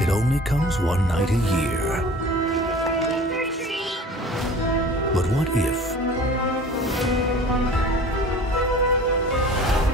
It only comes one night a year. But what if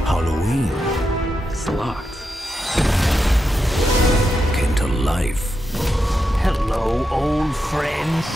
Halloween It's locked. came to life? Hello, old friends.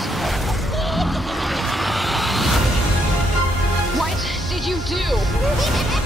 What did you do?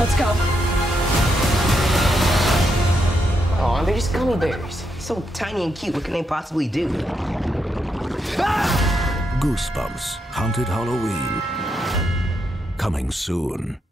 Let's go. Oh, they're just gummy bears. So tiny and cute. What can they possibly do? Goosebumps Haunted Halloween. Coming soon.